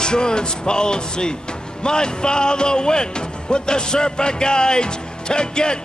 insurance policy. My father went with the Serpa guides to get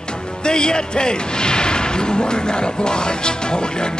the Yeti. You're running out of lines, Hogan.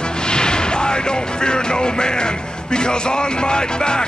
I don't fear no man because on my back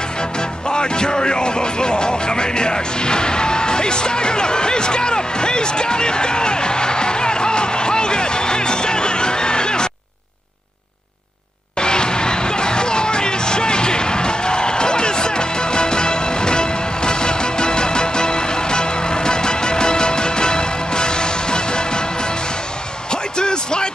I carry all those little Hulkamaniacs. He staggered him. He's got him. He's got him going.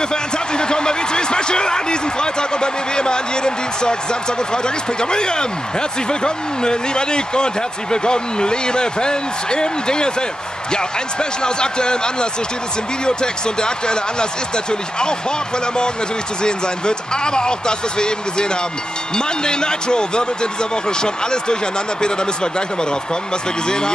Liebe Fans. Herzlich willkommen bei WCW Special an diesem Freitag und bei mir wie immer an jedem Dienstag, Samstag und Freitag ist Peter William. Herzlich willkommen, lieber Nick, und herzlich willkommen, liebe Fans im DSF. Ja, ein Special aus aktuellem Anlass, so steht es im Videotext. Und der aktuelle Anlass ist natürlich auch Hawk, weil er morgen natürlich zu sehen sein wird. Aber auch das, was wir eben gesehen haben. Monday Nitro wirbelt in dieser Woche schon alles durcheinander. Peter, da müssen wir gleich nochmal drauf kommen, was wir gesehen haben.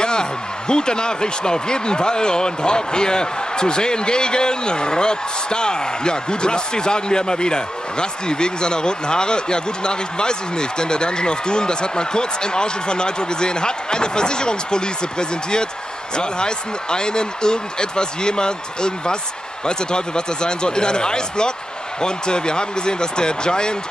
Ja, gute Nachrichten auf jeden Fall. Und Hawk hier zu sehen gegen Rob Starr. Ja, gute Rusty sagen wir immer wieder. Rusty wegen seiner roten Haare. Ja, gute Nachrichten weiß ich nicht, denn der Dungeon of Doom, das hat man kurz im Ausschnitt von Nitro gesehen, hat eine Versicherungspolice präsentiert. Soll Ja. heißen, einen, irgendetwas, jemand, irgendwas, weiß der Teufel, was das sein soll, in Ja, einem ja. Eisblock. Und äh, wir haben gesehen, dass der Giant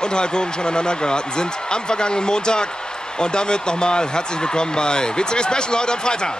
und Hulk Hogan schon aneinander geraten sind am vergangenen Montag. Und damit nochmal herzlich willkommen bei WCW Special heute am Freitag.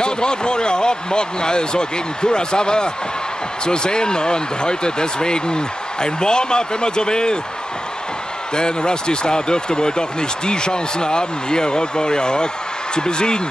Ja, und Road Warrior Hawk morgen also gegen Kurosawa zu sehen. Und heute deswegen ein Warm-up, wenn man so will. Denn Rusty Starr dürfte wohl doch nicht die Chancen haben, hier Road Warrior Hawk zu besiegen.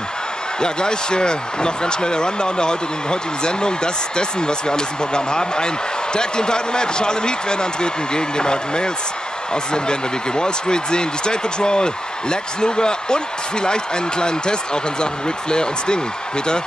Ja, gleich äh, noch ganz schnell der Rundown der heutigen, heutigen Sendung. Das dessen, was wir alles im Programm haben. Ein Tag Team Title Match. Harlem Heat werden antreten gegen die American Males. Außerdem werden wir Vicky Wall Street sehen, die State Patrol, Lex Luger und vielleicht einen kleinen Test auch in Sachen Ric Flair und Sting. Peter,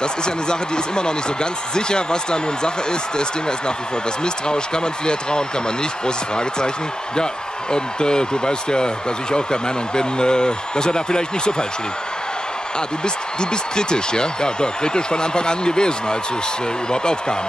das ist ja eine Sache, die ist immer noch nicht so ganz sicher, was da nun Sache ist. Der Stinger ist nach wie vor etwas misstrauisch. Kann man Flair trauen, kann man nicht? Großes Fragezeichen. Ja, und äh, du weißt ja, dass ich auch der Meinung bin, äh, dass er da vielleicht nicht so falsch liegt. Ah, du bist, du bist kritisch, ja? Ja, doch, kritisch von Anfang an gewesen, als es äh, überhaupt aufkam.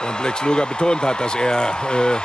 Und Lex Luger betont hat, dass er äh,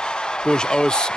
durchaus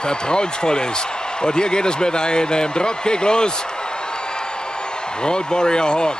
vertrauensvoll ist. Und hier geht es mit einem Dropkick los. Road Warrior Hawk.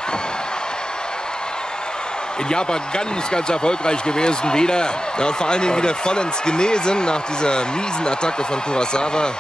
In Japan ganz, ganz erfolgreich gewesen wieder. Ja, und vor allen Dingen wieder vollends genesen nach dieser miesen Attacke von Kurosawa.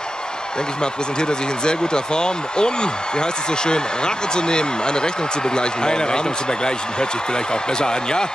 Denke ich mal, präsentiert er sich in sehr guter Form, um, wie heißt es so schön, Rache zu nehmen, eine Rechnung zu begleichen. Eine Rechnung Abend. zu vergleichen, hört sich vielleicht auch besser an, ja?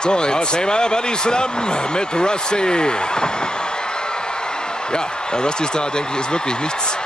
So, jetzt, Ausheber Buddy Slam mit Rusty. Ja, ja, Rusty Star, denke ich, ist wirklich nichts,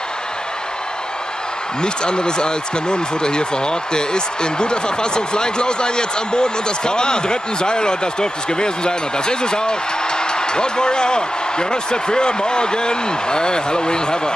nichts anderes als Kanonenfutter hier vor Hawk. Der ist in guter Verfassung. Flying Clothesline jetzt am Boden und das vom Cover. dritten Seil und das dürfte es gewesen sein und das ist es auch. Road Warrior gerüstet für morgen bei Halloween Havoc.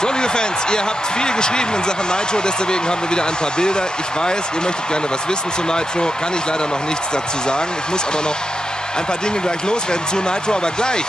So, liebe Fans, ihr habt viel geschrieben in Sachen Nitro, deswegen haben wir wieder ein paar Bilder. Ich weiß, ihr möchtet gerne was wissen zu Nitro, kann ich leider noch nichts dazu sagen. Ich muss aber noch ein paar Dinge gleich loswerden zu Nitro, aber gleich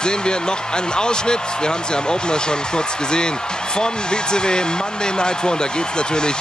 sehen wir noch einen Ausschnitt. Wir haben es ja am Opener schon kurz gesehen von WCW Monday Nitro und da geht es natürlich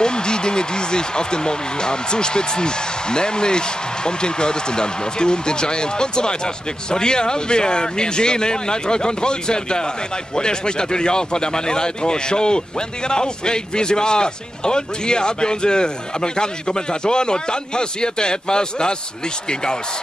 um die Dinge, die sich auf den morgigen Abend zuspitzen, nämlich um King Curtis, den Dungeon of Doom, den Giant und so weiter. Und hier haben wir Minjin im Nitro Control Center. Und er spricht natürlich auch von der Money Nitro Show. Aufregend, wie sie war. Und hier haben wir unsere amerikanischen Kommentatoren. Und dann passierte etwas, das Licht ging aus.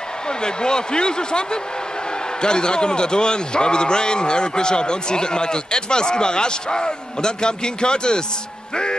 Ja, die drei Kommentatoren, Bobby the Brain, Eric Bishop und Steve McMichael, etwas überrascht. Und dann kam King Curtis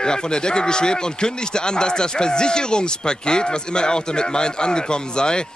ja, von der Decke geschwebt und kündigte an, dass das Versicherungspaket, was immer er auch damit meint, angekommen sei,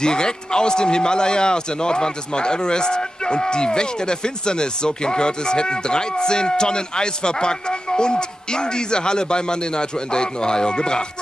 direkt aus dem Himalaya, aus der Nordwand des Mount Everest. Und die Wächter der Finsternis, so King Curtis, hätten 13 Tonnen Eis verpackt und in diese Halle bei Monday Nitro in Dayton, Ohio gebracht.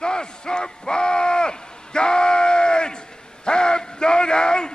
The Super Guides have dug out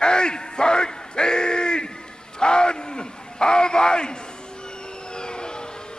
a 13 ton of ice.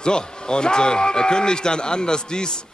So, und äh, er kündigt dann an, dass dies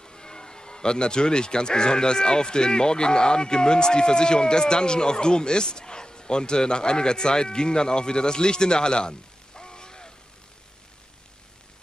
was natürlich ganz besonders auf den morgigen Abend gemünzt die Versicherung des Dungeon of Doom ist. Und äh, nach einiger Zeit ging dann auch wieder das Licht in der Halle an.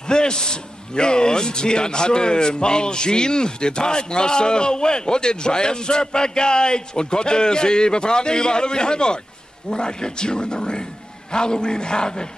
This Ja, is und the dann hatte Mean. Gene den Taskmaster und den Giant und konnte sie befragen the über Halloween. Havoc. When I get you in the ring, Halloween Havoc,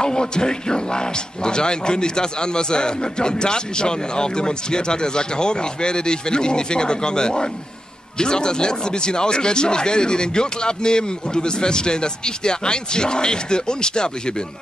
I will take your last Der life Giant kündigt das an, was er the in Taten schon auch demonstriert hat. Er sagte, Hogan, ich werde dich, wenn ich dich in die Finger bekomme, the bis auf das letzte bisschen ausquetschen. Ich werde dir den Gürtel abnehmen und du wirst feststellen, dass ich der einzig echte Unsterbliche bin.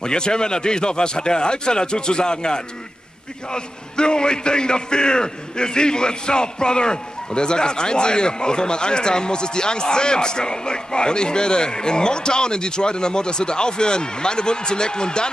Und jetzt hören wir natürlich noch, was der Hulkster dazu zu sagen hat. Because the only thing to fear is evil itself, brother. Und er sagt, das Einzige, wovor man Angst haben muss, ist die Angst selbst. Und ich werde in. Motown in Detroit in der Motor City aufhören, meine Wunden zu lecken. Und dann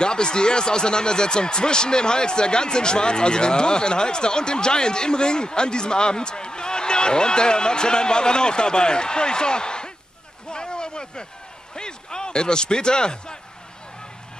gab es die erste Auseinandersetzung zwischen dem Hulkster ganz in schwarz, also Ja. dem dunklen Hulkster und dem Giant im Ring an diesem Abend. Und der Macho Man war dann auch dabei. Etwas später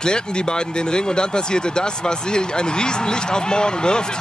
klärten die beiden den Ring und dann passierte das, was sicherlich ein Riesenlicht auf morgen wirft.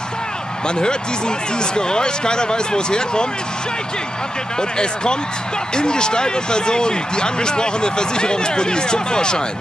Man hört diesen, dieses Geräusch, keiner weiß, wo es herkommt. Und es kommt in Gestalt und Person die angesprochene Versicherungspolice zum Vorschein.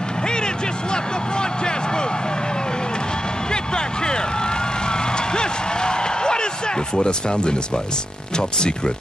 Bevor das Fernsehen es weiß. Top Secret.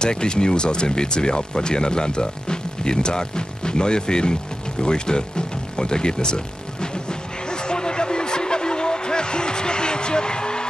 Täglich News aus dem WCW-Hauptquartier in Atlanta. Jeden Tag neue Fäden, Gerüchte und Ergebnisse.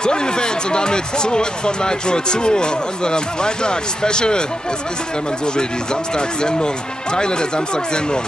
So, liebe Fans, und damit zurück von Nitro zu unserem Freitag-Special. Es ist, wenn man so will, die Samstagssendung, Teile der Samstagssendung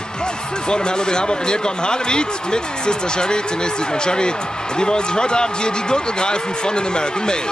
vor dem Halloween Hamburg. Und hier kommen Harlem Heat mit Sister Sherry. Zunächst sieht man Sherry. Und die wollen sich heute Abend hier die Gürtel greifen von den American Males.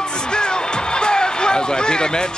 Also ein night.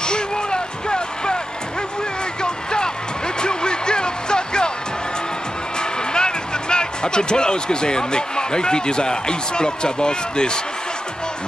Hat schon toll ausgesehen, Nick. Ne, Wie dieser Eisblock zerworfen ist.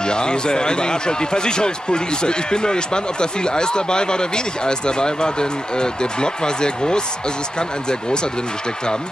Ja, Diese Überraschung, die Versicherungspolice. ich bin nur gespannt, ob da viel Eis dabei war oder wenig Eis dabei war, denn äh, der Block war sehr groß. Also es kann ein sehr großer drin gesteckt haben.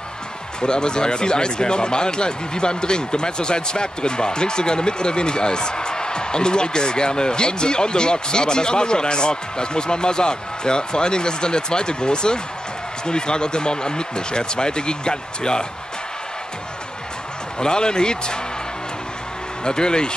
Oder aber sie Na haben ja, viel Eis ich genommen, klein, wie, wie beim Drink. Du meinst, dass ein Zwerg drin war? Trinkst du gerne mit oder wenig Eis? On Ich the rocks. trinke gerne on Yeti- the, on the Rocks, Yeti aber das on war schon ein. Rock. Das muss man mal sagen. Ja, vor allen Dingen, das ist dann der zweite große. Ist nur die Frage, ob der morgen Abend mitmischt. Der zweite Gigant, ja. Und Harlem Heat, natürlich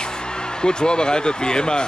gut vorbereitet, wie immer.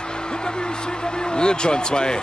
Wir sind schon zwei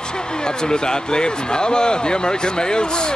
absolute Athleten. Aber die American Males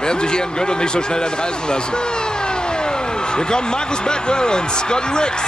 werden sich ihren Gürtel nicht so schnell entreißen lassen. Hier kommen Markus Bagwell und Scotty Riggs.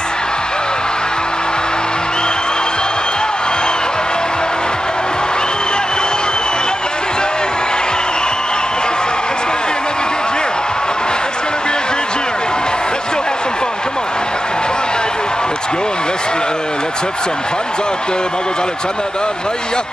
Äh, let's have some fun, sagt äh, Markus Alexander da. Naja,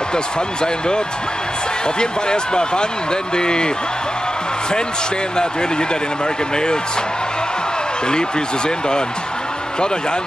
ob das Fun sein wird. Auf jeden Fall erstmal Fun, denn die Fans stehen natürlich hinter den American Males. Beliebt wie sie sind und schaut euch an.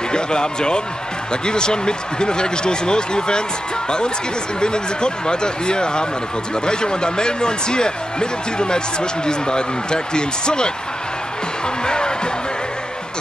Die Gürtel haben sie um. Da geht es schon mit hin und her gestoßen los, liebe Fans. Bei uns geht es in wenigen Sekunden weiter. Wir haben eine kurze Unterbrechung und dann melden wir uns hier mit dem Titelmatch zwischen diesen beiden Tag-Teams zurück.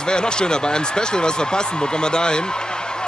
Das wäre ja noch schöner, bei einem Special was verpassen. Wo kommen wir da hin?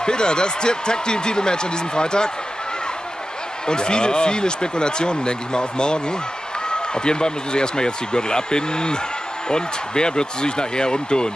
Peter, das Tag-Team-Titelmatch an diesem Freitag. Und viele, viele Spekulationen, denke ich mal, auf morgen. Auf jeden Fall müssen sie erstmal jetzt die Gürtel abbinden. Und wer wird sie sich nachher umtun?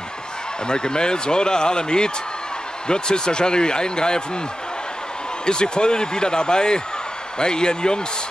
American Males oder Harlem Heat? Wird Sister Sherry eingreifen? Ist sie voll wieder dabei bei ihren Jungs?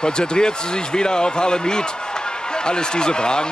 Konzentriert sie sich wieder auf Harlem Heat? Alles diese Fragen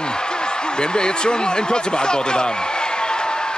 werden wir jetzt schon in Kürze beantwortet haben.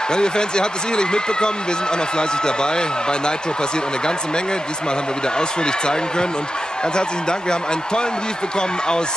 Ja, liebe Fans, ihr habt es sicherlich mitbekommen. Wir sind auch noch fleißig dabei. Bei Nitro passiert eine ganze Menge. Diesmal haben wir wieder ausführlich zeigen können. Und ganz herzlichen Dank. Wir haben einen tollen Brief bekommen aus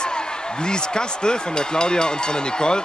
Blieskastel von der Claudia und von der Nicole.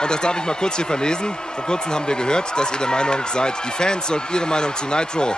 Und das darf ich mal kurz hier verlesen. Vor kurzem haben wir gehört, dass ihr der Meinung seid, die Fans sollten ihre Meinung zu Nitro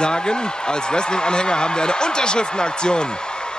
sagen. Als Wrestling-Anhänger haben wir eine Unterschriftenaktion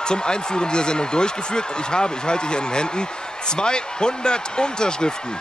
zum Einführen dieser Sendung durchgeführt. Und ich habe, ich halte hier in den Händen, 200 Unterschriften.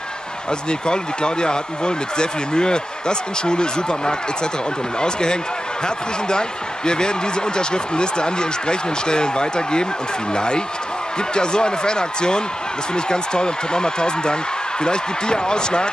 Also Nicole und die Claudia hatten wohl mit sehr viel Mühe das in Schule, Supermarkt etc. unter ihnen ausgehängt. Herzlichen Dank. Wir werden diese Unterschriftenliste an die entsprechenden Stellen weitergeben. Und vielleicht gibt ja so eine Fanaktion, das finde ich ganz toll und nochmal tausend Dank, vielleicht gibt die ja Ausschlag.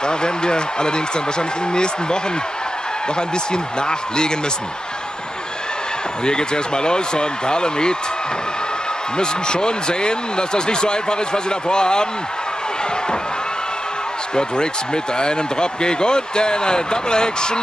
Da werden wir allerdings dann wahrscheinlich in den nächsten Wochen noch ein bisschen nachlegen müssen. Und hier geht's erstmal los und Harlem Heat müssen schon sehen, dass das nicht so einfach ist, was sie da vorhaben. Scott Riggs mit einem Dropkick und eine Double Action.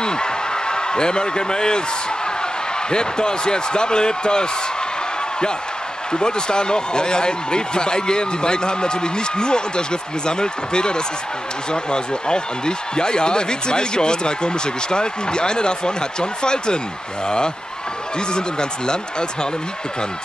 Der American Males. Hiptos, jetzt Double Hiptos. Ja, du wolltest da noch Ja, auf ja, einen die, Brief die, eingehen. Die beiden haben natürlich nicht nur Unterschriften gesammelt. Peter, das ist, ich sag mal so, auch an dich. Ja, ja, In der WCW gibt es drei komische Gestalten. Die eine davon hat John Falten. Ja, Diese sind im ganzen Land als Harlem Heat bekannt.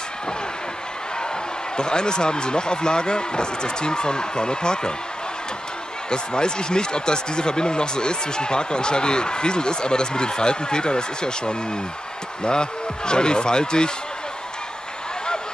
Doch eines haben sie noch auf Lager, und das ist das Team von Colonel Parker. Das weiß ich nicht, ob das diese Verbindung noch so ist zwischen Parker und Sherry Kriesel ist, aber das mit den Falten, Peter, das ist ja schon, na, Sherry Ja, ja. faltig.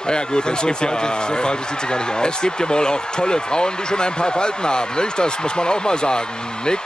na ja gut, es So gibt, faltig, ja, so faltig sieht sie gar nicht aus. es gibt ja wohl auch tolle Frauen, die schon ein paar Falten haben. Nicht? Das muss man auch mal sagen. Nick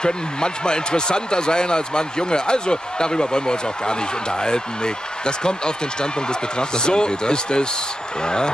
können manchmal interessanter sein als manch Junge. Also darüber wollen wir uns auch gar nicht unterhalten, Nick. Das kommt auf den Standpunkt des Betrachters So an, Peter. ist es. ja.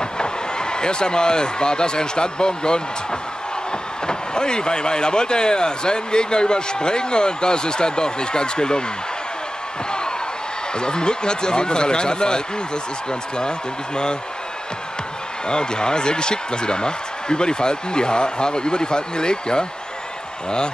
Erst einmal war das ein Standpunkt und Ui, wei, wei, da wollte er seinen Gegner überspringen und das ist dann doch nicht ganz gelungen. Also auf dem Rücken hat sie auf jeden Fall keine. Falten, das ist ganz klar, denke ich mal. Ja, und die Haare sehr geschickt, was sie da macht. Über die Falten, die ha Haare über die Falten gelegt, ja. Ja.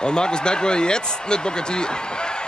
Und Markus Bagwell jetzt mit Booker T.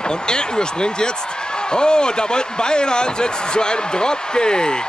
Und er überspringt jetzt. Oh, da wollten beide ansetzen zu einem Dropkick.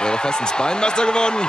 Wäre fast ein Spinebuster geworden.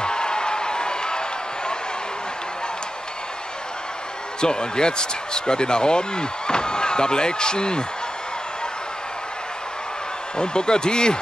So, und jetzt Scotty nach oben. Double Action. Und Booker T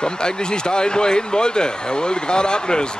kommt eigentlich nicht dahin, wo er hin wollte. Er wollte gerade ablösen.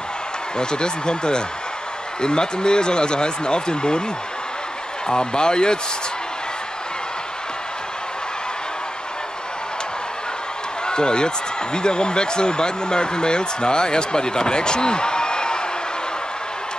Ja, stattdessen kommt er in Mattennähe, soll also heißen auf den Boden. Armbar jetzt. So, jetzt wiederum Wechsel beiden American Males. Na, erstmal die Double Action.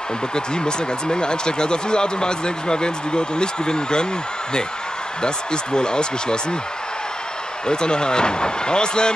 Und Booker T muss eine ganze Menge einstecken. Also auf diese Art und Weise, denke ich mal, werden sie die Gürtel nicht gewinnen können. Nee. Das ist wohl ausgeschlossen. Und jetzt auch noch ein Power Slam.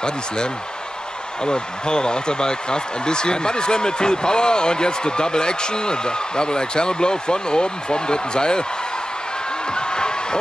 Body Slam. Aber Power war auch dabei, Kraft ein bisschen. Ein Body Slam mit viel Power und jetzt eine Double Action, Double Axe Handle Blow von oben vom dritten Seil.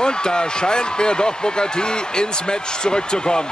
Und da scheint mir doch Booker T ins Match zurückzukommen.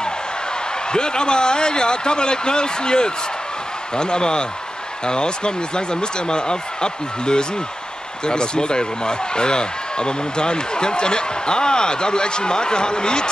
Wird aber eingehakt, Dominic Nelson jetzt. Kann aber herauskommen. Jetzt langsam müsste er mal ab, ablösen. Ich Ja, das wollte er schon mal. Ja, ja. Aber momentan kämpft er mehr. Ah, Double Action Marke Harlem Heat.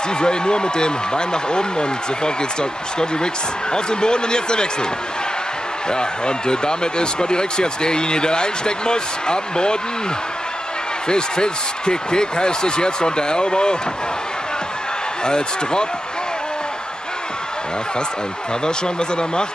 Steve Ray nur mit dem Bein nach oben und sofort geht Scotty Wicks auf den Boden und jetzt der Wechsel. Ja, und äh, damit ist Scotty Rex jetzt derjenige, der einstecken muss. Am Boden. Fist, Fist, Kick, Kick heißt es jetzt und der Elbow. Als Drop. Ja, fast ein Cover schon, was er da macht.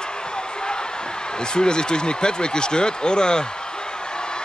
Jetzt fühlt er sich durch Nick Patrick gestört oder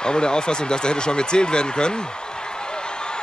aber der Auffassung, dass der hätte schon gezählt werden können.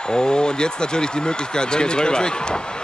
Oh, und jetzt natürlich die Möglichkeit, wenn Nick rüber. Patrick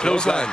Clothesline.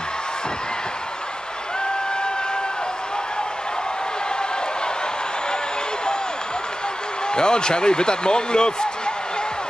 Ja, und Sherry wittert Morgenluft.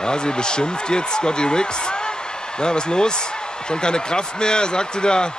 Ja, sie beschimpft jetzt Scotty Wicks. Na, was los? Schon keine Kraft mehr, sagt sie da.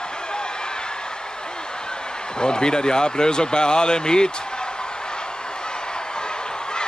Und wieder die Ablösung bei Harlem Heat.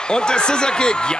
Und der Scissor Kick. Ja, ja,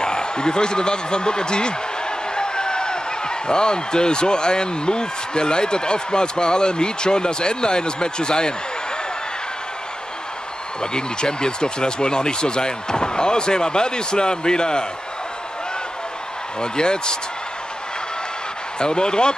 ja. Die gefürchtete Waffe von Booker T. Ja, und äh, so ein Move, der leitet oftmals bei Harlem Heat schon das Ende eines Matches ein. Aber gegen die Champions durfte das wohl noch nicht so sein. Ausheber, Body Slam wieder. Und jetzt Elbow Drop.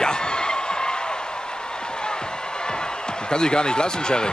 Ja. Man kann sich gar nicht lassen, Sherry.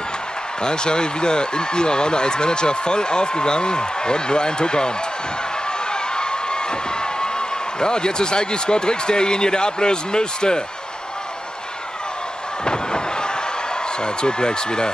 Nein, Sherry wieder in ihrer Rolle als Manager voll aufgegangen. Und nur ein Two-Count. Ja, und jetzt ist eigentlich Scott Riggs derjenige, der ablösen müsste. Side Suplex wieder.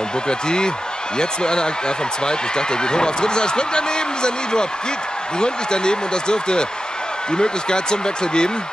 Und Booker T, jetzt nur einer ja, vom zweiten. Ich dachte, er geht hoch aufs dritte. Er springt daneben, dieser Knee Drop. Geht gründlich daneben und das dürfte die Möglichkeit zum Wechsel geben.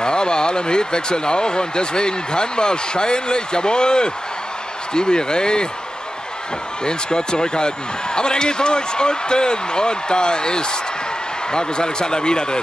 Ja, aber Harlem Heat wechseln auch und deswegen kann wahrscheinlich, jawohl, Stevie Ray den Scott zurückhalten. Aber der geht durch unten und da ist Markus Alexander wieder drin.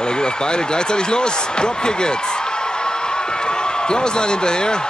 Und er geht auf beide gleichzeitig los. Dropkick jetzt. Clothesline hinterher.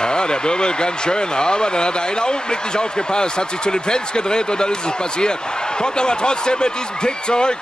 Ja, der wirbelt ganz schön, aber dann hat er einen Augenblick nicht aufgepasst, hat sich zu den Fans gedreht und dann ist es passiert. Kommt aber trotzdem mit diesem Kick zurück.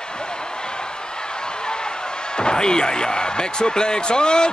Ja, ja, ja, Back Suplex und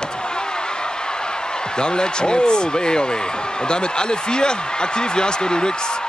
Double Action jetzt. Oh, weh, oh, weh. Und damit alle vier aktiv. Ja, Scotty Riggs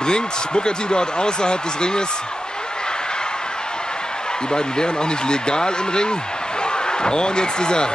bringt Booker T dort außerhalb des Ringes. Die beiden wären auch nicht legal im Ring. Und jetzt dieser Ja,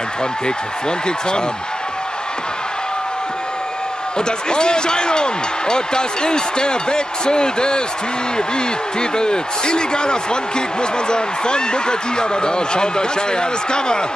ein Frontkick. Frontkick von. Und das ist Und- die Entscheidung. Und das ist der Wechsel des TV-Titels. Illegaler Frontkick, muss man sagen, von Booker T. Aber dann Ja, schaut ein euch ganz Cover.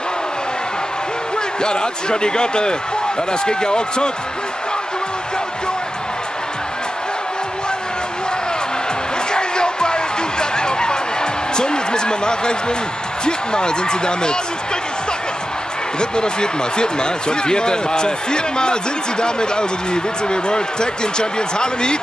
Ja, da hat sie schon die Gürtel. Ja, das ging ja ruckzuck. Zum, jetzt muss ich mal nachrechnen, vierten Mal sind sie damit. Dritten oder vierten Mal? Vierten Mal. Zum vierten Mal. Zum vierten Mal sind sie damit, also die WCW World Tag Team Champions Harlem Heat.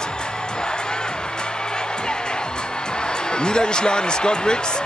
Niedergeschlagen Scott Riggs.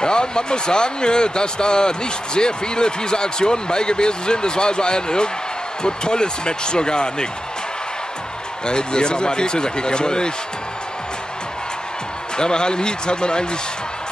Ja, man muss sagen, äh, dass da nicht sehr viele fiese Aktionen bei gewesen sind. Es war also ein irgendwo tolles Match sogar, Nick. Ja, hier dieser Hier nochmal den Scissor Kick, natürlich. Ja, bei Harlem Heat hat man eigentlich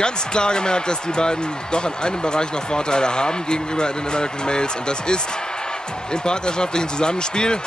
ganz klar gemerkt, dass die beiden doch in einem Bereich noch Vorteile haben gegenüber den American Males. Und das ist im partnerschaftlichen Zusammenspiel.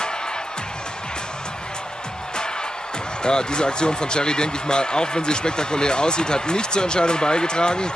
Ja, diese Aktion von Cherry, denke ich mal, auch wenn sie spektakulär aussieht, hat nicht zur Entscheidung beigetragen.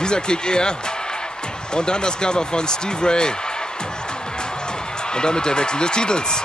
Dieser Kick eher. Und dann das Cover von Steve Ray. Und damit der Wechsel des Titels.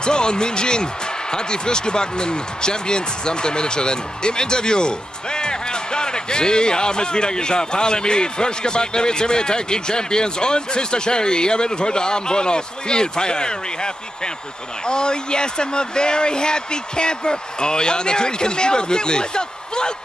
So, und Mean Gene hat die frisch gebackenen Champions samt der Managerin im Interview. Sie haben es wieder geschafft. Harlem Heat, frisch gebackene WCW Tag Team Champions und Sister Sherry. Ihr werdet heute Abend wohl noch viel feiern. Oh yes, I'm a very happy camper. Oh ja, natürlich bin ich American überglücklich. Males, it was a fluke.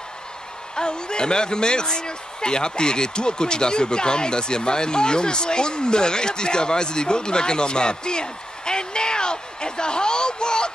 A little American Males, minor ihr habt die Retourkutsche dafür bekommen, dass ihr meinen Jungs unberechtigterweise die Gürtel weggenommen habt. And now, as the whole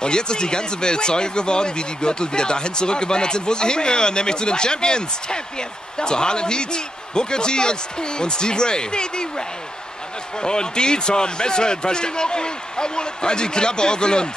Und jetzt ist die ganze Welt Zeuge geworden, wie die Gürtel wieder dahin zurückgewandert sind, wo sie hingehören, nämlich zu den Champions. Zu Harlem Heat, Booker T und- und Steve Ray. Stevie Ray. Und die zum besseren Verständnis. Halt die Klappe, Okerlund.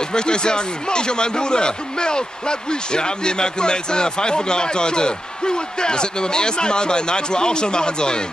Ich möchte euch sagen, ich und mein Bruder, wir haben die American Males in der Pfeife geraucht heute. Das hätten wir beim ersten Mal bei Nitro auch schon machen sollen.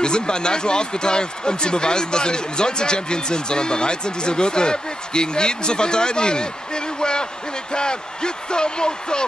Wir sind bei Nitro aufgetaucht, um zu beweisen, dass wir nicht umsonst die Champions sind, sondern bereit sind, diese Gürtel gegen jeden zu verteidigen.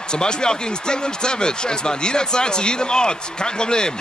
Zum Beispiel auch gegen Sting und Savage. Und zwar in jeder Zeit, zu jedem Ort. Kein Problem.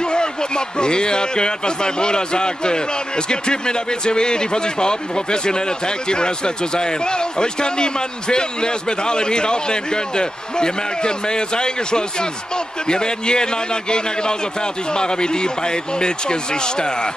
Ihr habt gehört, was mein Bruder sagte. Es gibt Typen in der WCW, die von sich behaupten, professionelle Tag Team Wrestler zu sein. Aber ich kann niemanden finden, der es mit Harlem Heat aufnehmen könnte. Die American Males eingeschlossen. Wir werden jeden anderen Gegner genauso fertig machen wie die beiden Milchgesichter.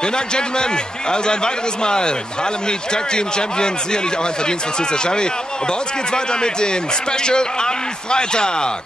Vielen Dank, Gentlemen. Also ein weiteres Mal. Harlem Heat Tag Team Champions. Sicherlich auch ein Verdienst von Sister Sherry. Und bei uns geht's weiter mit dem Special am Freitag.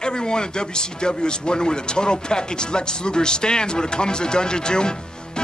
Everyone at WCW is wondering where the total package Lex Luger stands when it comes to Dungeon Doom.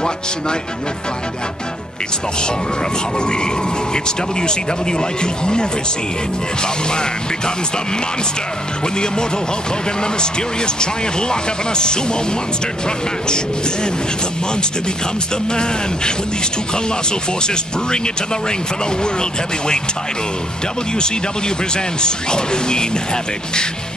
Watch tonight and you'll find out. It's the horror of Halloween. It's WCW like you've never seen. The man becomes the monster when the immortal Hulk Hogan and the mysterious giant lock up in a sumo monster truck match. Then the monster becomes the man when these two colossal forces bring it to the ring for the World Heavyweight title. WCW presents Halloween Havoc.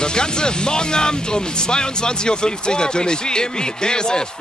Und das Ganze morgen Abend um 22.50 Uhr natürlich im DSF.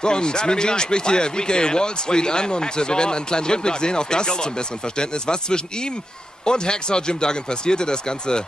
So, und Gene spricht hier VK Wall Street an und wir werden einen kleinen Rückblick sehen auf das zum besseren Verständnis, was zwischen ihm und Hacksaw Jim Duggan passierte. Das Ganze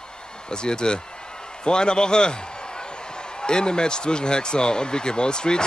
passierte vor einer Woche in dem Match zwischen Hacksaw und VK Wall Street.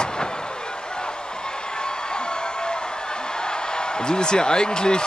Und sieht es hier eigentlich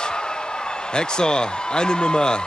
Hacksaw eine Nummer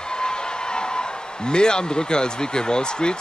mehr am Drücker als VK Wall Street.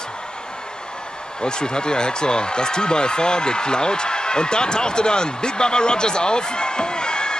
Wall Street hatte ja Hacksaw das 2x4 geklaut. Und da tauchte dann Big Baba Rogers auf,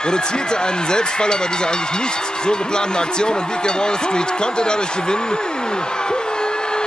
produzierte einen Selbstfall bei dieser eigentlich nicht so geplanten Aktion. Und VK Wall Street konnte dadurch gewinnen.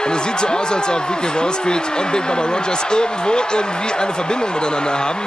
Und es sieht so aus, als ob VK Wall Street und Big Baba Rogers irgendwo irgendwie eine Verbindung miteinander haben.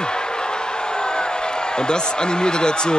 Und das animierte dazu,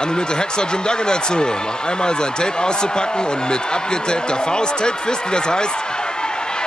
animierte Hacksaw Jim Duggan dazu, noch einmal sein Tape auszupacken und mit abgetapter Faust, Tape Fist, wie das heißt,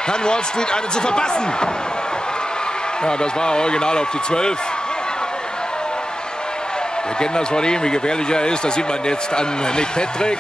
kann Wall Street eine zu verpassen. Ja, das war original auf die 12. Wir kennen das von ihm, wie gefährlich er ist. Das sieht man jetzt an Nick Patrick.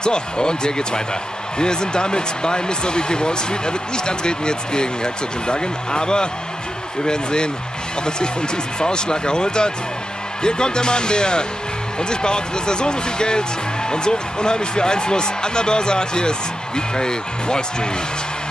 So, Und hier geht's weiter. Wir sind damit bei Mr. Weekly Wall Street. Er wird nicht antreten jetzt gegen Hexer Jim Duggan, aber wir werden sehen, ob er sich von diesem Faustschlag erholt hat. Hier kommt der Mann, der von sich behauptet, dass er so, so viel Geld und so unheimlich viel Einfluss an der Börse hat. Hier ist VK Wall Street.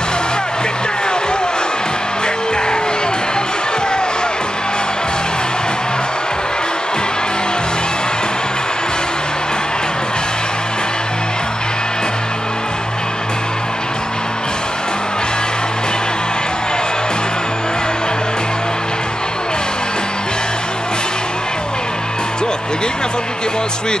So, der Gegner von Vicky Wall Street,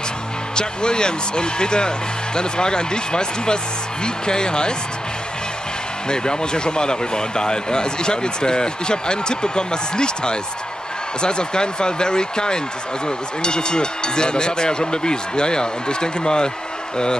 Chuck Williams. Und Peter, deine Frage an dich. Weißt du, was VK heißt? Nee, wir haben uns ja schon mal darüber unterhalten. Ja, also ich habe jetzt äh, ich, ich habe einen Tipp bekommen, was es nicht heißt. Das heißt auf keinen Fall very kind. Das ist also das Englische für sehr ja, das nett. hat er ja schon bewiesen. Ja, ja. Und ich denke mal, äh,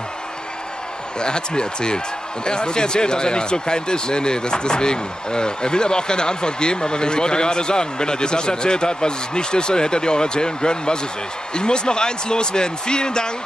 er hat es mir erzählt. Und Er hat dir wirklich- erzählt, ja, dass er ja. nicht so kind ist. Nee, nee, das, deswegen. Äh, er will aber auch keine Antwort geben. Aber Ich wollte gerade sagen, wenn er dir das nett. erzählt hat, was es nicht ist, dann hätte er dir auch erzählen können, was es ist. Ich muss noch eins loswerden. Vielen Dank,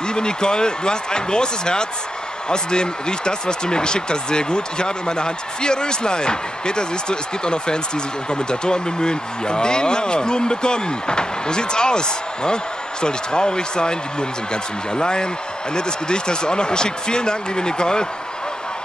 liebe Nicole. Du hast ein großes Herz. Außerdem riecht das, was du mir geschickt hast, sehr gut. Ich habe in meiner Hand vier Röslein. Peter, siehst du, es gibt auch noch Fans, die sich um Kommentatoren bemühen. Ja. Von denen habe ich Blumen bekommen. So sieht's aus. Ne? Soll nicht traurig sein. Die Blumen sind ganz für mich allein. Ein nettes Gedicht hast du auch noch geschickt. Vielen Dank, liebe Nicole.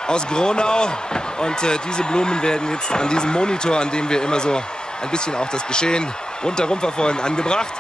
Aus Gronau. Und äh, diese Blumen werden jetzt an diesem Monitor, an dem wir immer so ein bisschen auch das Geschehen rundherum verfolgen, angebracht.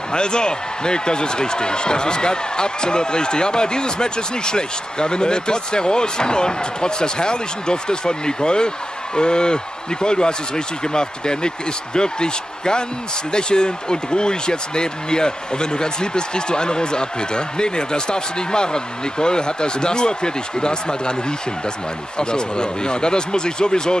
Also, Nick, das ist richtig. Das Ja. ist ganz absolut richtig. Aber dieses Match ist nicht schlecht. Ja, wenn du äh, trotz der Rosen und trotz des herrlichen Duftes von Nicole. Äh, Nicole, du hast es richtig gemacht. Der Nick ist wirklich ganz lächelnd und ruhig jetzt neben mir. Und wenn du ganz lieb bist, kriegst du eine Rose ab, Peter. Nee, nee, das darfst du nicht machen. Nicole hat das Du darfst, nur für dich Du gegeben. darfst mal dran riechen, das meine ich. Du Ach so, darfst mal dran ja, ja, das muss ich sowieso,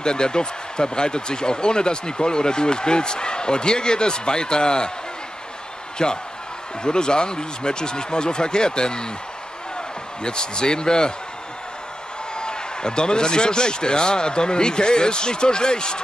denn der Duft verbreitet sich auch ohne, dass Nicole oder du es willst. Und hier geht es weiter. Tja, ich würde sagen, dieses Match ist nicht mal so verkehrt, denn jetzt sehen wir, Abdominal dass er nicht so schlecht ist. Ja, Abdominal BK Stretch. ist nicht so schlecht,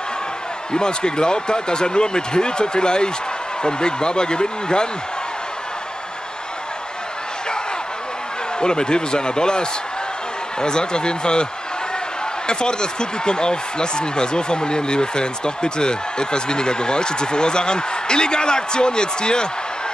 wie man es geglaubt hat, dass er nur mit Hilfe vielleicht von Big Baba gewinnen kann. Oder mit Hilfe seiner Dollars. Er sagt auf jeden Fall, er fordert das Publikum auf, lass es mich mal so formulieren, liebe Fans, doch bitte etwas weniger Geräusche zu verursachen. Illegale Aktion jetzt hier.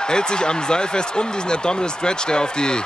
Hält sich am Seil fest um diesen Abdominal Stretch, der auf die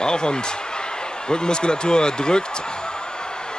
Bauch- und Rückenmuskulatur drückt.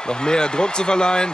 Noch mehr Druck zu verleihen.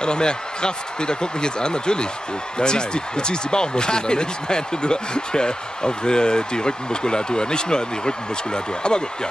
Ja, noch mehr Kraft. Peter, guck mich jetzt an. Natürlich. Du, Nein, ziehst, nein. Die, du ziehst die Bauchmuskeln Nein, ich meinte nur ja, auf äh, die Rückenmuskulatur, nicht nur an die Rückenmuskulatur. Aber gut, ja.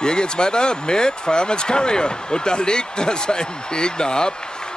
Hier geht's weiter mit Fireman's Carrier. Und da legt er seinen Gegner ab.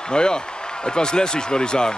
Naja, etwas lässig, würde ich sagen.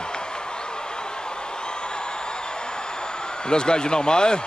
Und das gleiche nochmal.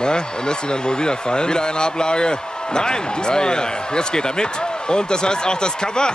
Na, er lässt ihn dann wohl wieder fallen. Wieder eine Ablage. Nein, Ja, diesmal. ja, ja. Jetzt geht er mit. Und das heißt auch das Cover.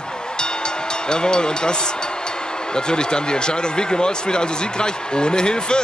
Jawohl, und das natürlich dann die Entscheidung. Vicky Wall Street also siegreich, ohne Hilfe.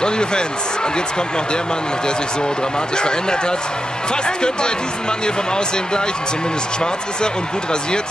So, liebe Fans, und jetzt kommt noch der Mann, der sich so dramatisch verändert hat. Fast könnte er diesen Mann hier vom Aussehen gleichen. Zumindest schwarz ist er und gut rasiert.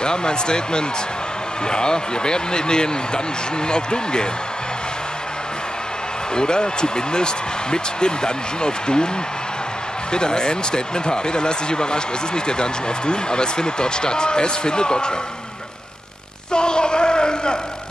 Wir haben ein Statement. Ja, wir werden in den Dungeon of Doom gehen. Oder zumindest mit dem Dungeon of Doom Peter, lass, ein Statement haben. Peter, lass dich überraschen. Es ist nicht der Dungeon of Doom, aber es findet dort statt. Es findet dort statt. Sullivan,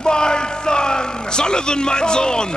mein Son! Sullivan, mein Sohn!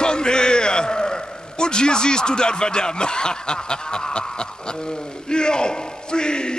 Komm her! Und hier siehst du dein Verderben.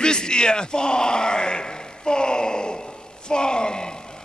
Wisst ihr, fine, full, fun.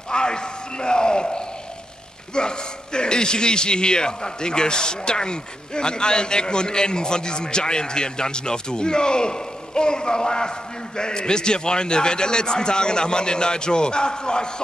I smell the. Ich rieche hier den Gestank an allen Ecken und Enden von diesem Giant hier im Dungeon of Doom. Wisst ihr, Freunde, während der letzten Tage nach Monday Night Show,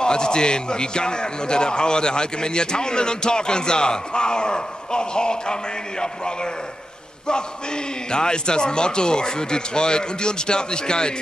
als ich den Giganten unter der Power der Hulkamania taumeln und torkeln sah, Da ist das Motto für Detroit und die Unsterblichkeit.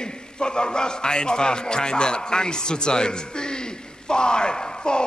Einfach keine Angst zu zeigen.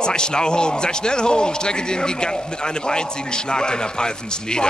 Sei schlau, Hogan, sei schnell, Hogan. Strecke den Giganten mit einem einzigen Schlag deiner Pythons nieder.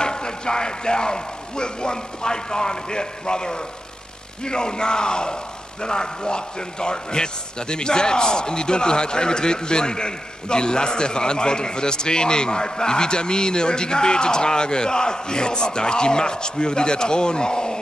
Jetzt, nachdem ich selbst in die Dunkelheit eingetreten bin und die Last der Verantwortung für das Training, die Vitamine und die Gebete trage, jetzt, da ich die Macht spüre, die der Thron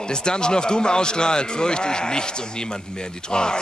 des Dungeon of Doom ausstrahlt, fürchte ich nichts und niemanden mehr in Detroit.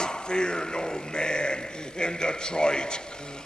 In Detroit.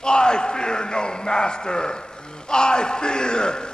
I fear no master.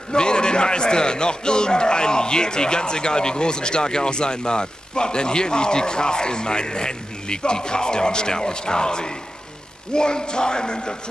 Weder den Meister noch irgendein Yeti, ganz egal wie groß und stark er auch sein mag. Denn hier liegt die Kraft in meinen Händen, liegt die Kraft der Unsterblichkeit.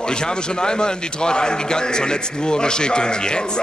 Ich habe schon einmal in Detroit einen Giganten zur letzten Ruhe geschickt und jetzt?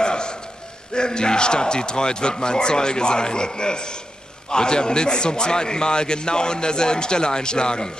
Die Stadt Detroit wird mein Zeuge sein. Wird der Blitz zum zweiten Mal genau in derselben Stelle einschlagen.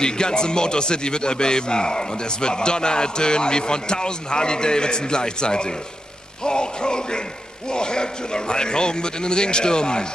Die ganze Motor City wird erbeben und es wird Donner ertönen wie von tausend Harley Davidson gleichzeitig. Hulk Hogan wird in den Ring stürmen.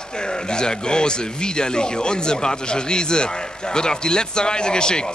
Und dieser große, widerliche, unsympathische Riese wird auf die letzte Reise geschickt.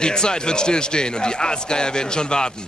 Die Zeit wird stillstehen und die Aasgeier werden schon warten.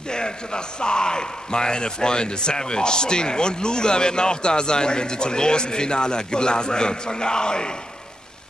Meine Freunde Savage, Sting und Luger werden auch da sein, wenn sie zum großen Finale geblasen wird.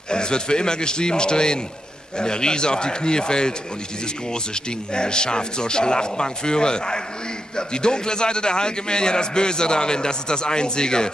Und es wird für immer geschrieben stehen, wenn der Riese auf die Knie fällt und ich dieses große, stinkende Schaf zur Schlachtbank führe. Die dunkle Seite der Hulkamania, das Böse darin, das ist das Einzige,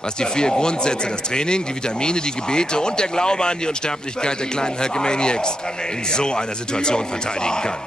was die vier Grundsätze, das Training, die Vitamine, die Gebete und der Glaube an die Unsterblichkeit der kleinen Hulkamaniacs in so einer Situation verteidigen kann.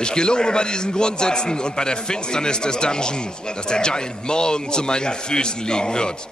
Ich gelobe bei diesen Grundsätzen und bei der Finsternis des Dungeon, dass der Giant morgen zu meinen Füßen liegen wird.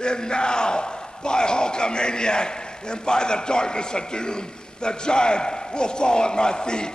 And now, by Hulkamaniac and by the darkness of doom, the giant will fall at my feet.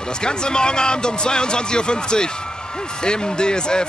Und das Ganze morgen Abend um 22.50 Uhr im DSF.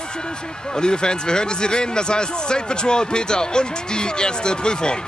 Und liebe Fans, wir hören die Sirenen, das heißt State Patrol, Peter und die erste Prüfung.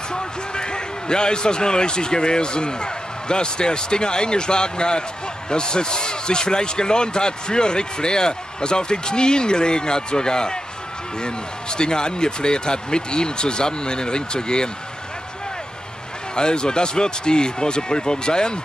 Ja, ist das nun richtig gewesen, dass der Stinger eingeschlagen hat, dass es sich vielleicht gelohnt hat für Ric Flair, dass er auf den Knien gelegen hat sogar, den Stinger angefleht hat, mit ihm zusammen in den Ring zu gehen. Also, das wird die große Prüfung sein.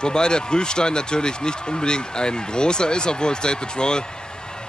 Wobei der Prüfstein natürlich nicht unbedingt ein großer ist, obwohl State Patrol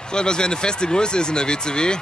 so etwas wie eine feste Größe ist in der WCW.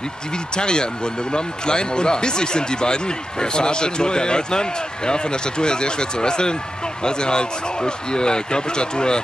Wie, wie die Terrier im Grunde genommen. Klein und bissig sind die beiden. Der von der Statur der her, Leutnant. Ja, von der Statur her sehr schwer zu wresteln, weil sie halt durch ihre Körperstatur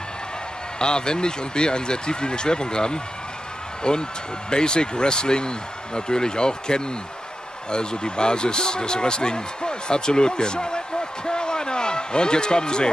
A, wendig und B, einen sehr tiefliegenden Schwerpunkt haben. Und Basic Wrestling natürlich auch kennen. Also die Basis des Wrestling absolut kennen. Und jetzt kommen sie.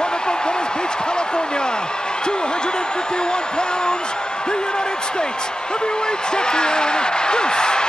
Nature Boy. California, 251 pounds, the United States. Heavyweight champion, Bruce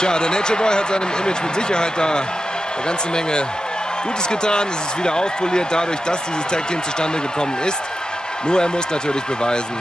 Tja, der Nature Boy hat seinem Image mit Sicherheit da eine ganze Menge Gutes getan. Es ist wieder aufpoliert dadurch, dass dieses Tag Team zustande gekommen ist. Nur er muss natürlich beweisen,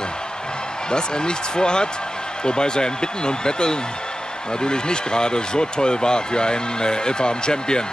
dass er nichts vorhat. Wobei sein Bitten und Betteln natürlich nicht gerade so toll war für einen äh, elffachen Champion.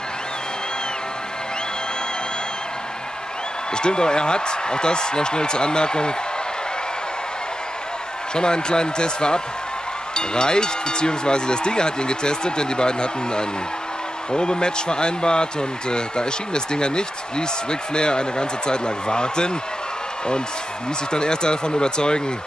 Stimmt, aber er hat, auch das noch schnell zur Anmerkung, schon einen kleinen Test vorab. Reicht, beziehungsweise das Ding hat ihn getestet, denn die beiden hatten einen Probematch vereinbart und äh, da erschien das Dinger nicht. Ließ Ric Flair eine ganze Zeit lang warten und ließ sich dann erst davon überzeugen,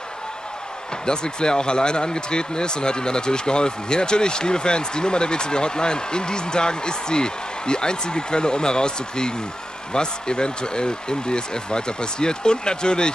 dass Ric Flair auch alleine angetreten ist und hat ihm dann natürlich geholfen. Hier natürlich, liebe Fans, die Nummer der WCW Hotline. In diesen Tagen ist sie die einzige Quelle, um herauszukriegen, was eventuell im DSF weiter passiert. Und natürlich,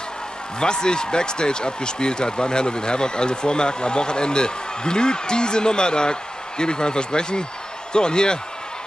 was sich Backstage abgespielt hat beim Halloween Havoc. Also vormerken, am Wochenende glüht diese Nummer. Da gebe ich mein Versprechen. So, und hier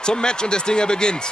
zum Match und das Dinger beginnt.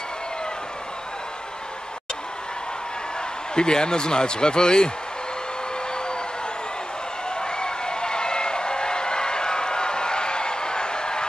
Billy Anderson als Referee.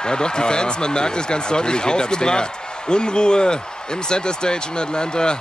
Ja, doch, die Fans, man merkt es ganz deutlich, aufgebracht. Unruhe im Center Stage in Atlanta.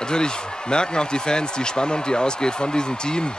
Natürlich merken auch die Fans die Spannung, die ausgeht von diesem Team,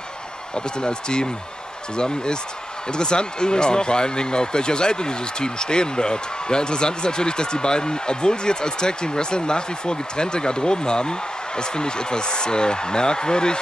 ob es denn als Team zusammen ist. Interessant übrigens Ja, noch, vor allen Dingen, auf welcher Seite dieses Team stehen wird. ja, interessant ist natürlich, dass die beiden, obwohl sie jetzt als Tag Team wresteln, nach wie vor getrennte Garderoben haben. Das finde ich etwas äh, merkwürdig.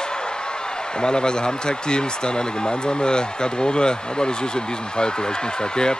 Normalerweise haben Tag Teams dann eine gemeinsame Garderobe. Aber das ist in diesem Fall vielleicht nicht verkehrt.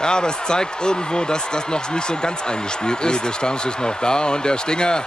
Ja, aber es zeigt irgendwo, dass das noch nicht so ganz eingespielt Die ist. Distanz ist noch da und der Stinger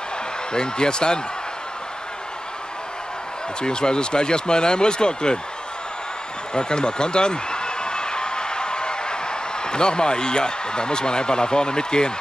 fängt jetzt an. Beziehungsweise ist gleich erstmal in einem Wristlock drin. Man kann aber kontern. Nochmal, ja. Und da muss man einfach nach vorne mitgehen.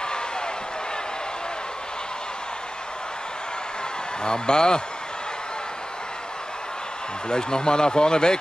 Armbar. Und vielleicht nochmal nach vorne weg,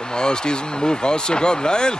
um aus diesem Move rauszukommen. Nein.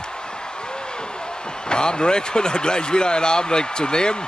Armdrag und dann gleich wieder einen Armdrag zu nehmen.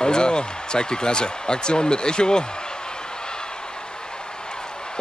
Also Ja, zeigt die Klasse. Aktion mit Echo.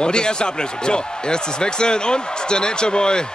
Und die das- erste Ablösung. Ja, So. erstes Wechseln und der Nature Boy.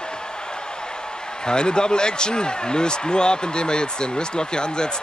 Keine Double Action. Löst nur ab, indem er jetzt den Wristlock hier ansetzt.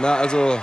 Na, also.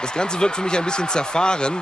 Das Ganze wirkt für mich ein bisschen zerfahren,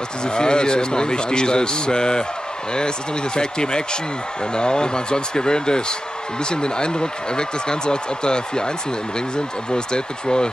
was diese Ja, vier es hier ist im noch nicht dieses äh, Nee, es ist noch nicht das Tag Team Action, Genau. wie man sonst gewöhnt ist. So ein bisschen den Eindruck erweckt das Ganze, als ob da vier Einzelne im Ring sind, obwohl State Patrol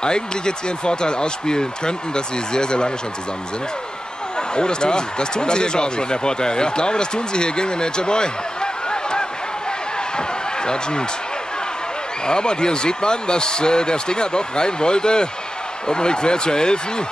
eigentlich jetzt ihren Vorteil ausspielen könnten, dass sie sehr, sehr lange schon zusammen sind. Oh, das tun Ja, sie. Das tun das sie hier, ist auch glaube ich. schon der Vorteil, ja. Ich glaube, das tun sie hier gegen den Nature Boy. Sergeant. Aber hier sieht man, dass äh, der Stinger doch rein wollte, um Ric Flair zu helfen.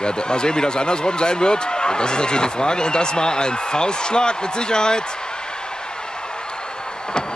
Ja, Mal sehen, wie das andersrum sein wird. das ist natürlich die Frage. Und das war ein Faustschlag mit Sicherheit.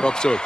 Kopfzug.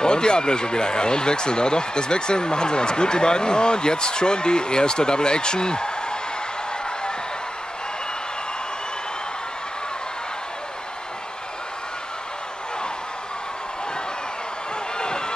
Und, Und? die Ablösung wieder, ja. Und Wechsel da doch. Das Wechseln machen sie ganz gut, die beiden. Und jetzt schon die erste Double Action.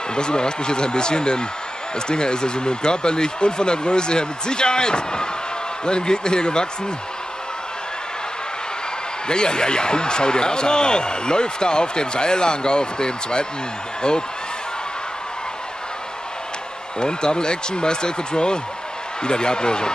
Und das überrascht mich jetzt ein bisschen, denn das Dinger ist also nun körperlich und von der Größe her mit Sicherheit seinem Gegner hier gewachsen. Ja, ja, ja, ja. Oh, schau dir das an. Läuft da auf dem Seil lang, auf dem zweiten Rope. Und Double Action bei State Patrol. Wieder die Ablösung.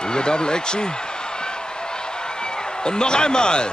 Wieder Double Action. Und noch einmal.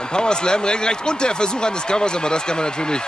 Ein Power Slam regelrecht und der Versuch eines Covers, aber das kann man natürlich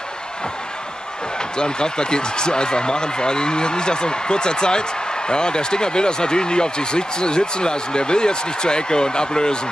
so einem Kraftpaket nicht so einfach machen, vor allem nicht nach so kurzer Zeit. Ja, der Stinger will das natürlich nicht auf sich sitzen lassen. Der will jetzt nicht zur Ecke und ablösen.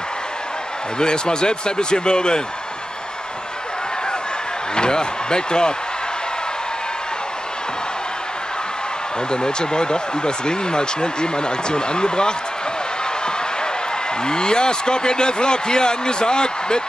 Er will erst mal selbst ein bisschen wirbeln. Ja, Backdrop. Und der Nature Boy doch übers Ringen mal schnell eben eine Aktion angebracht. Ja, Scorpion Deathlock hier angesagt mit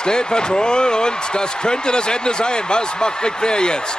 State Patrol und das könnte das Ende sein. Was macht Ric Flair jetzt?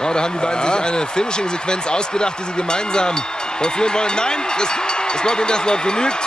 Ja, da haben die beiden Ja. sich eine Finishing-Sequenz ausgedacht, die sie gemeinsam vollführen wollen. Nein, das, das Scorpion Deathlock genügt.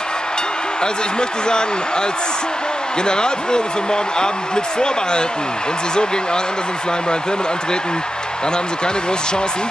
Also ich möchte sagen, als Generalprobe für morgen Abend mit Vorbehalten, wenn sie so gegen Arn Anderson, Flying Brian Pillman antreten, dann haben sie keine großen Chancen.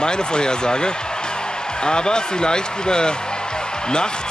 Meine Vorhersage. Aber vielleicht über Nacht,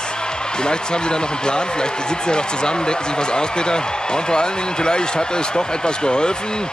vielleicht haben sie dann noch einen Plan, vielleicht sitzen sie ja noch zusammen, denken sich was aus, Peter. Und vor allen Dingen, vielleicht hat es doch etwas geholfen,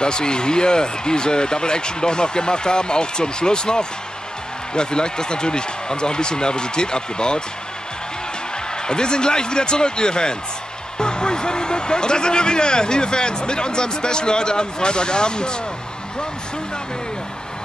dass sie hier diese Double Action doch noch gemacht haben, auch zum Schluss noch. Ja, vielleicht das natürlich, haben sie auch ein bisschen Nervosität abgebaut. Und wir sind gleich wieder zurück, liebe Fans. Und da sind wir wieder, liebe Fans, mit unserem Special heute am Freitagabend.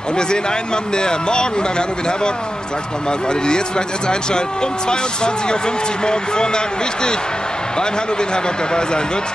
Und wir sehen einen Mann, der morgen beim Halloween Havoc, ich sag's nochmal alle, die jetzt vielleicht erst einschalten, um 22.50 Uhr morgen vormerken, wichtig, beim Halloween Havoc dabei sein wird.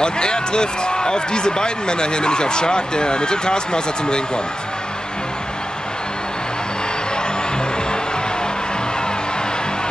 Und er trifft auf diese beiden Männer hier, nämlich auf Shark, der mit dem Taskmaster zum Ring kommt.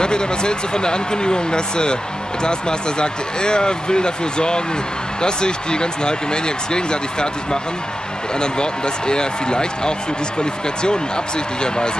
Peter, was hältst du von der Ankündigung, dass äh, der Taskmaster sagte, er will dafür sorgen, dass sich die ganzen Hulkamaniacs gegenseitig fertig machen? Mit anderen Worten, dass er vielleicht auch für Disqualifikationen absichtlicherweise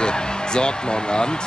sorgt morgen Abend.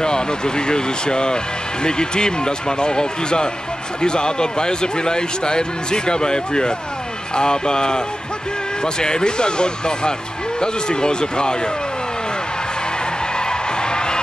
Ja, sich ist es ja legitim, dass man auch auf dieser, diese Art und Weise vielleicht einen Sieg herbeiführt. Aber was er im Hintergrund noch hat, das ist die große Frage.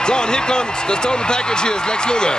So, und hier kommt das Total Package. Hier ist Lex Luger.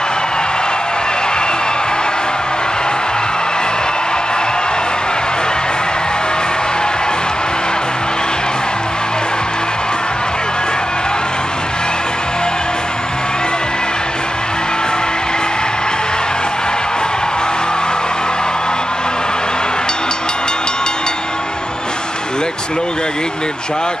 Lex Luger gegen den Shark.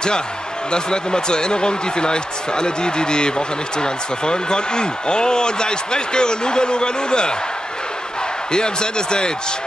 Tja, das vielleicht nochmal zur Erinnerung, die vielleicht für alle die, die die Woche nicht so ganz verfolgen konnten. Oh, und gleich Sprechchöre, Luger, Luger, Luger. Hier im Center Stage.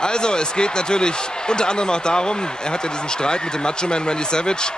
Also, es geht natürlich unter anderem auch darum, er hat ja diesen Streit mit dem Macho Man Randy Savage.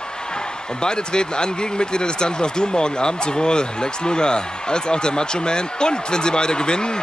Und beide treten an gegen Mitglieder des Dungeon of Doom morgen Abend, sowohl Lex Luger als auch der Macho Man. Und wenn sie beide gewinnen,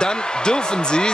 dann dürfen sie,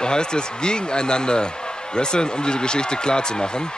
so heißt es, gegeneinander wresteln, um diese Geschichte klar zu machen.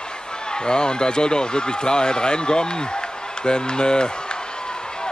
Ja, und da sollte auch wirklich Klarheit reinkommen. Denn äh,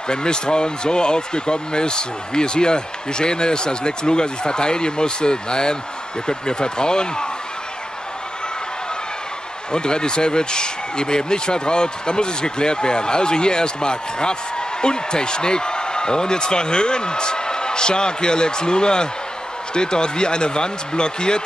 wenn Misstrauen so aufgekommen ist, wie es hier geschehen ist, dass Lex Luger sich verteidigen musste, nein, ihr könnt mir vertrauen. Und Randy Savage ihm eben nicht vertraut, dann muss es geklärt werden. Also hier erstmal Kraft und Technik. Und jetzt verhöhnt Shark hier, Lex Luger. Steht dort wie eine Wand blockiert.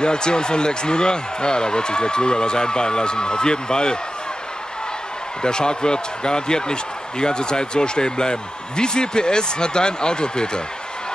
Die Aktion von Lex Luger. Ja, da wird sich Lex Luger was einfallen lassen. Auf jeden Fall. Der Shark wird garantiert nicht die ganze Zeit so stehen bleiben. Wie viel PS hat dein Auto, Peter?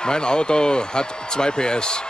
Mein Auto hat 2 PS.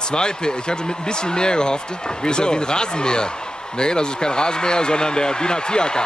2 PS? Ich hatte mit ein bisschen mehr gehofft. Wieso? Ist ja wie ein Rasenmäher. Nee, das ist kein Rasenmäher, sondern der Wiener Fiaker.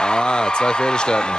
Ah, zwei Pferdestärken.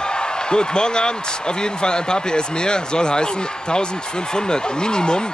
Gut, morgen Abend auf jeden Fall ein paar PS mehr. Soll heißen 1500 Minimum.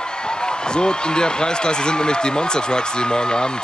So in der Preisklasse sind nämlich die Monster Trucks, die morgen Abend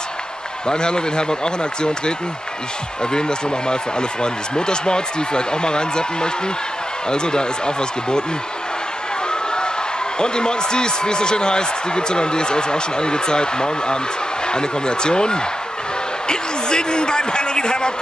beim Halloween Herbock auch in Aktion treten. Ich erwähne das nur noch mal für alle Freunde des Motorsports, die vielleicht auch mal reinseppen möchten. Also da ist auch was geboten. Und die Monsties, wie es so schön heißt, die gibt es ja beim DSF auch schon einige Zeit. Morgen Abend eine Kombination. Im Sinn beim Halloween Havoc.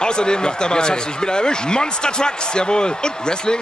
Außerdem noch dabei Jetzt hat sich wieder erwischt. Monster Trucks, jawohl. Und Wrestling.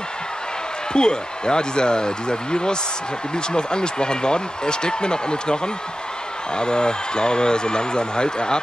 Pur. Ja, dieser, dieser Virus, ich bin schon darauf angesprochen worden, er steckt mir noch in den Knochen. Aber ich glaube, so langsam heilt er ab.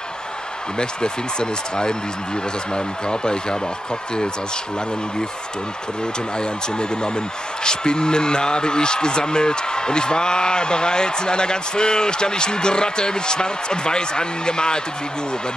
Die Mächte der Finsternis treiben diesen Virus aus meinem Körper. Ich habe auch Cocktails aus Schlangengift und Kröteneiern zu mir genommen. Spinnen habe ich gesammelt. Und ich war bereits in einer ganz fürchterlichen Grotte mit schwarz und weiß angemalten Figuren.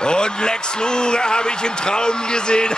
Und Lex Luger habe ich im Traum gesehen.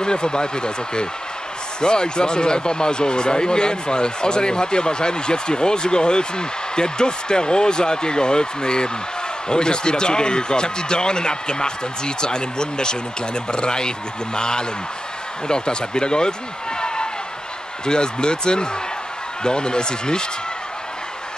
Schon wieder vorbei, Peter, ist okay. Ja, ich lasse das einfach mal so dahin gehen. Außerdem hat dir wahrscheinlich jetzt die Rose geholfen. Der Duft der Rose hat dir geholfen eben. Oh, ich habe die, hab die Dornen abgemacht und sie zu einem wunderschönen kleinen Brei gemahlen. Und auch das hat wieder geholfen. Natürlich alles Blödsinn. Dornen esse ich nicht.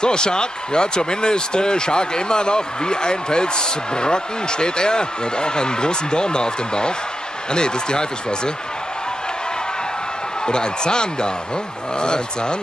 So, Shark. Ja, zumindest äh, Shark immer noch wie ein Felsbrocken steht er. Er hat auch einen großen Dorn da auf dem Bauch. Ah nee, das ist die Haifischflosse. Oder ein Zahn gar, ne? Ist das ein Zahn?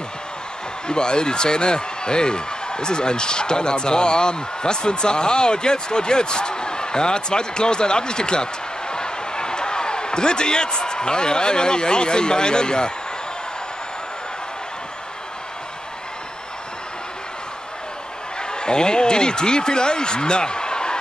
Überall die Zähne. Hey, das ist ein steiler Zahn. Vorarm. Was für ein Zahn. Aha, und jetzt, und jetzt. Ja, zweite Clothesline hat nicht geklappt. Dritte jetzt. Ja, aber ja, immer ja, noch ja, ja, den ja, ja, Beinen. ja. Oh. DDT vielleicht? Na,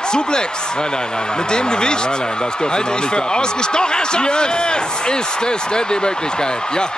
Suplex. Nein, nein, nein, nein. Mit dem nein, Gewicht Nein, nein, das dürfte halte ich nicht für ausgestochen. Er schafft es. Jetzt ist es denn die Möglichkeit. Ja.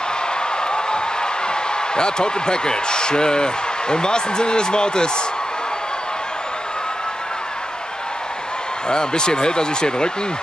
Ja, Total Package. Äh, Im wahrsten Sinne des Wortes. ja, ein bisschen hält er sich den Rücken.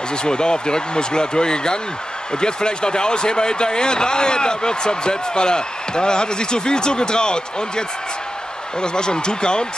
Das ist wohl doch auf die Rückenmuskulatur gegangen. Und jetzt vielleicht noch der Ausheber hinterher. Nein, da wird zum Selbstfaller. Da hat er sich zu viel zugetraut. Und jetzt, oh, das war schon ein Two-Count.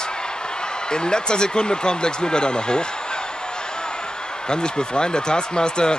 In letzter Sekunde kommt Lex Luger da noch hoch. Kann sich befreien. Der Taskmaster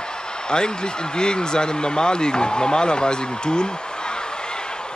eigentlich entgegen seinem normaligen, normalerweisigen Tun.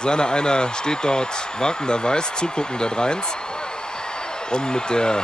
Seiner einer steht dort wartenderweise, zuguckender Dreins, um mit der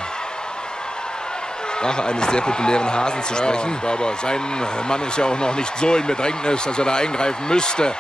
Sprache eines sehr populären Hasen zu sprechen. Ja, aber sein Mann ist ja auch noch nicht so in Bedrängnis, dass er da eingreifen müsste.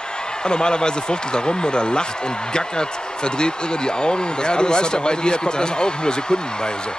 Ja, normalerweise fuchtelt er rum oder lacht und gackert, verdreht irre die Augen. Das ja, du weißt ja, bei dir kommt das auch nur sekundenweise.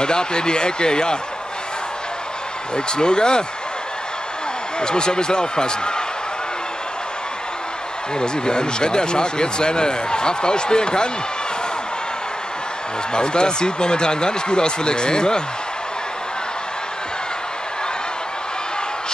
Und ab in die Ecke, ja. Lex Luger. Jetzt muss er ein bisschen aufpassen. Ja, Wenn der Shark jetzt seine Kraft ausspielen kann. Das Und er. das sieht momentan gar nicht gut aus für Lex Nee. Luger.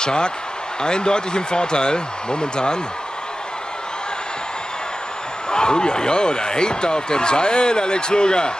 Shark eindeutig im Vorteil momentan. Oh ja, ja, da hängt er auf dem Seil, Alex Luger.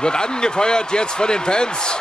Wird angefeuert jetzt von den Fans.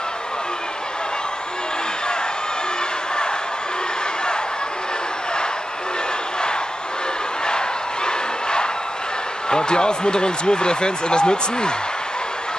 Dort die Aufmunterungsrufe der Fans etwas nützen.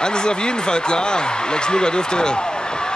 Eines ist auf jeden Fall klar. Lex Luger dürfte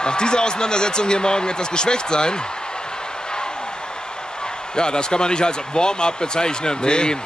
nach dieser Auseinandersetzung hier morgen etwas geschwächt sein. Ja, das kann man nicht als Warm-up bezeichnen Nee.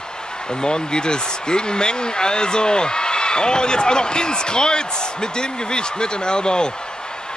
Und morgen geht es gegen Mengen. Also, oh, und jetzt auch noch ins Kreuz mit dem Gewicht, mit dem Elbow.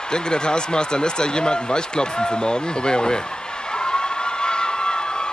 Ich denke, der Taskmaster lässt da jemanden weichklopfen für morgen. Oh weh, oh weh.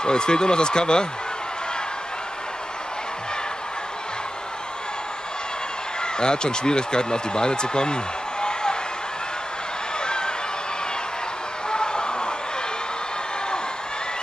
So, jetzt fehlt nur noch das Cover. Er hat schon Schwierigkeiten, auf die Beine zu kommen.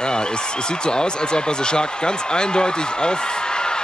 Ja, es, es sieht so aus, als ob also Shark ganz eindeutig auf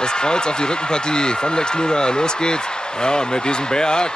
das Kreuz, auf die Rückenpartie von Lex Luger losgeht. Ja, und mit diesem Berg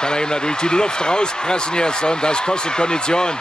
kann er ihm natürlich die Luft rauspressen jetzt und das kostet Kondition.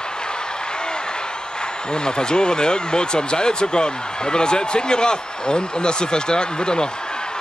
Muss mal versuchen, irgendwo zum Seil zu kommen. Da wird er selbst hingebracht. Und um das zu verstärken, wird er noch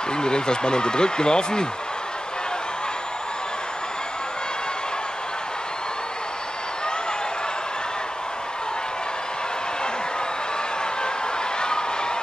gegen die Ringverspannung gedrückt, geworfen.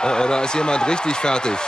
Oh, oh, da ist jemand richtig fertig.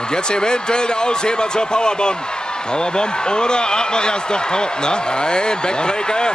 Und jetzt eventuell der Ausheber zur Powerbomb. Powerbomb oder, aber ja, ist doch Power. Na? Nein, Backbreaker.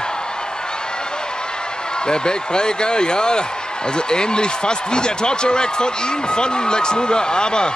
Der Backbreaker, ja. Also ähnlich fast wie der Torture Rack von ihm, von Lex Luger, aber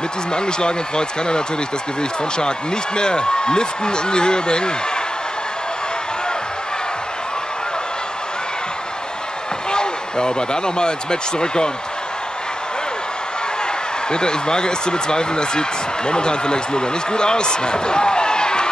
mit diesem angeschlagenen Kreuz kann er natürlich das Gewicht von Shark nicht mehr liften, in die Höhe bringen. Ja, ob er da noch mal ins Match zurückkommt. Peter, ich wage es zu bezweifeln, das sieht momentan für Lex Luger nicht gut aus.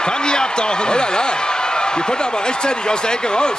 Kann hier abtauchen. Oh la la. Die kommt aber rechtzeitig aus der Ecke raus.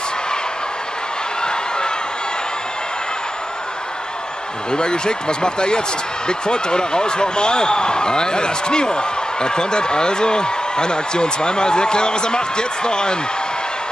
Rübergeschickt. Was macht er jetzt? Bigfoot oder raus nochmal? Nein, Ja, das Knie hoch. er kontert also keine Aktion zweimal. Sehr clever, was er macht. Jetzt noch ein.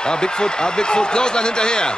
Ja, Bigfoot, ah, Bigfoot, Clothesline hinterher.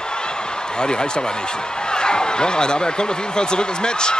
Ja, die reicht aber nicht. Noch einer, aber er kommt auf jeden Fall zurück ins Match.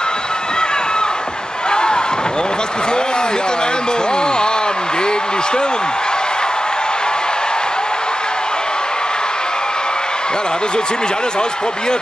Oh, fast geflogen Ah, mit ja, dem Ellenbogen. Vorarm gegen die Stirn. Ja, da hat er so ziemlich alles ausprobiert,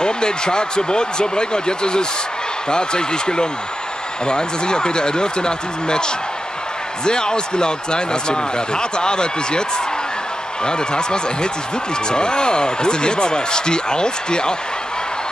um den Shark zu Boden zu bringen. Und jetzt ist es tatsächlich gelungen. Aber eins ist sicher, Peter, er dürfte nach diesem Match sehr ausgelaugt sein. Das ziemlich war fertig. harte Arbeit bis jetzt. Ja, der Taskmaster erhält sich wirklich zurück. Ja, was tut denn jetzt? mal was. Steh auf, steh auf.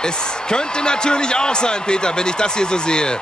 Es könnte natürlich auch sein, Peter, wenn ich das hier so sehe,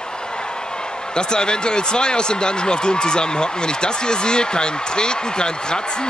dass da eventuell zwei aus dem Dungeon of Doom zusammenhocken. Wenn ich das hier sehe, kein Treten, kein Kratzen.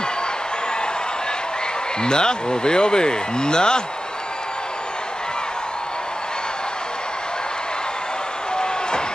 Na, Oh weh, oh weh. na.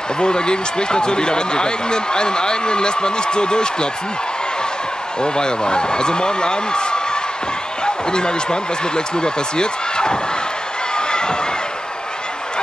Obwohl dagegen spricht natürlich, wieder einen eigenen, einen eigenen lässt man nicht so durchklopfen. Oh wei, oh wei. Also morgen Abend bin ich mal gespannt, was mit Lex Luger passiert.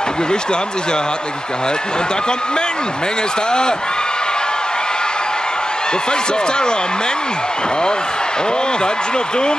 Die Gerüchte haben sich ja hartnäckig gehalten. Und da kommt Meng. Menge ist da. The Face of So. Terror. Meng. Auch Oh. Dungeon of Doom.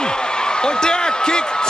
Und der kickt.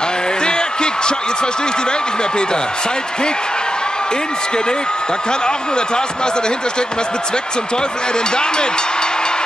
Ein Der kickt. Jetzt verstehe ich die Welt nicht mehr, Peter. Sidekick ins Genick. Da kann auch nur der Taskmaster dahinter stecken. Was bezweckt zum Teufel er denn damit?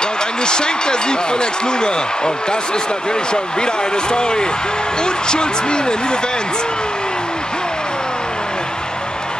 Ja, und ein geschenkter Sieg für Lex Luger. Und das ist natürlich schon wieder eine Story. Unschuldsmine, liebe Fans.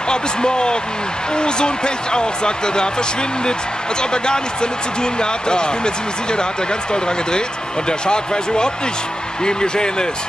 Oh, bis morgen. Oh, so ein Pech auch, sagt er da. Verschwindet. Als ob er gar nichts damit zu tun gehabt hat. Ja. Ich bin mir ziemlich sicher, da hat er ganz doll dran gedreht. Und der Shark weiß überhaupt nicht, wie ihm geschehen ist.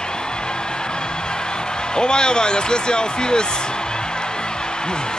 Oh wei, oh wei, das lässt ja auch vieles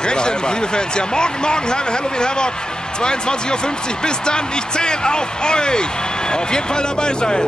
rechnen, liebe Fans. Ja, morgen, morgen, Halloween Havoc. 22.50 Uhr. Bis dann, ich zähle auf euch. Auf jeden Fall dabei sein.